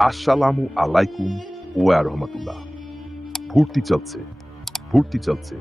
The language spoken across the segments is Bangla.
আসসালামু আলাইকুম ওয়া রহমতুল্লাহ। ভর্তি চলছে ভর্তি চলছে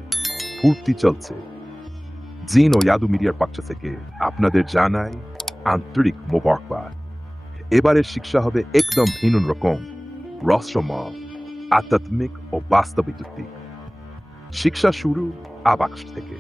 ভর্তি চলছে। জিন ও ইয়াদু মিডিয়ার পক্ষ থেকে আপনাদের জানাই আন্তরিক মোবারকবাদ। এবারের শিক্ষা হবে একদম ভিন্ন রকম, রহস্যময়, আধ্যাত্মিক ও বাস্তবিক ভিত্তিক। শিক্ষা শুরু আবাক্স থেকে।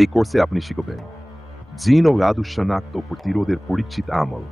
এই কোর্সে আপনি শিখবেন জিন ও ইয়াদু শনাক্ত প্রতিরোধের পরিচিত আমল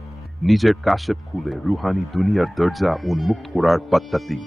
নিজের কাশেপ খুলে রুহানি দুনিয়ার দরজা উন্মুক্ত করার পদ্ধতি।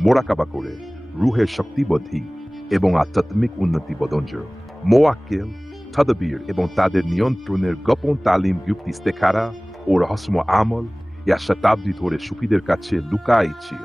মোরাকাবা করে রুহের শক্তিবদ্ধি এবং আধ্যাত্মিক উন্নতি বদঞ্জর মোয়াক্কেল, তদবির এবং তাদের নিয়ন্ত্রণের গোপন তালিম যুক্তি ইস্তেখারা ও রহস্যময় আমল ইয়া শতাব্দী ধরে সুফিদের কাছে লুকাই ছিল।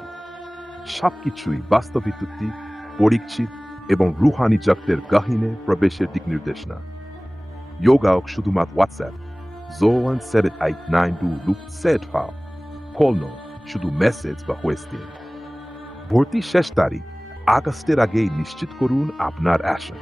সবকিছুই বাস্তবিক পরিচিত এবং রুহানি জগতের গহিনে প্রবেশের দিক নির্দেশ না যোগা শুধুমাত্র WhatsApp. Zoan said it eight nine do loop said file. Call no শুধু মেসেজ বা ভয়েস দিন ভর্তি শেষ তারিখ আগস্টের আগেই নিশ্চিত করুন আপনার অ্যাশন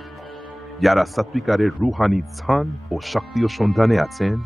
যারা সত্যিকারের রুহানি ও শক্তিও সন্ধানে আছেন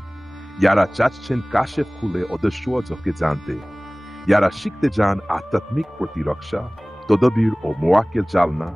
যারা চাচ্ছেন কাশেফ খুলে জগকে জানতে যারা শিখতে যান আধ্যাত্মিক প্রতিরক্ষা তদবির ও মোয়াকেল চালনা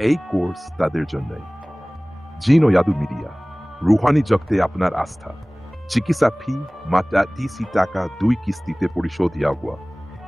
এই কোর্স তাদের জন্যই জিন ও ইয়াদু মিডিয়া রুহানি জগতে আপনার আস্থা চিকিৎসা ফি, মাত্র তিরিশ টাকা দুই কিস্তিতে পরিশোধ ইয়াগুয়া।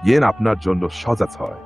ইয়েন আপনার জন্য সজাগ হয়।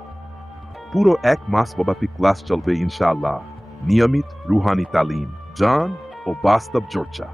পুরো এক মাস ব্যাপী ক্লাস চলবে ইনশাআল্লাহ। নিয়মিত রুহানি তালিম, জান ও বাস্তব চর্চা।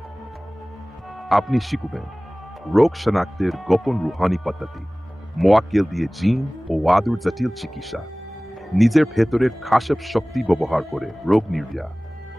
আপনি শিখবেন রোগ শনাক্তের গোপন রুহানি পদ্ধতি, মোয়াক্কেল দিয়ে জিন ও ওয়াদুর জটিল চিকিৎসা, নিজের ভেতরের খাসব শক্তি ব্যবহার করে রোগ নির্ণয়,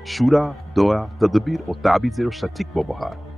সুরা, দোয়া, তদবির ও তাবিজের সঠিক ব্যবহার।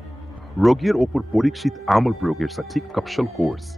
রোগীর ওপর পরীক্ষিত আমল প্রয়োগের সঠিক কৌশল কোর্স।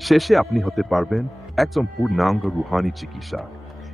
শেষে আপনি হতে পারবেন একজন পূর্ণাঙ্গ রুহানি চিকিৎসক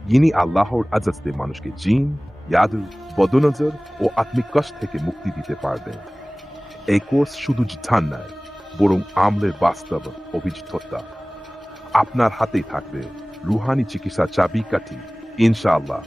যিনি আল্লাহর আজাজতে মানুষকে জিন ইয়াদু বদনজর ও আত্মিক কষ্ট থেকে মুক্তি দিতে পারবেন। এই কোর্স শুধু ধ্যান নয়, বরং আমলের বাস্তব অভিজ্ঞতা। আপনার হাতেই থাকবে রুহানি চিকিৎসা চাবিকাঠি, ইনশাআল্লাহ।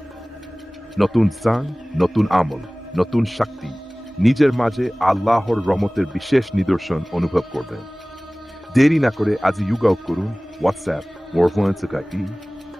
নতুন স্থান, নতুন আমল, নতুন শক্তি। নিজের মাঝে আল্লাহর রহমতের বিশেষ নিদর্শন অনুভব করবেন। দেরি না করে আজ ইউগ আউট করুন হোয়াটসঅ্যাপ মোরভয়েন্সকাই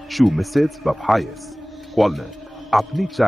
শু মেসেজ বা ভাইএস কল নেন। আপনি চাই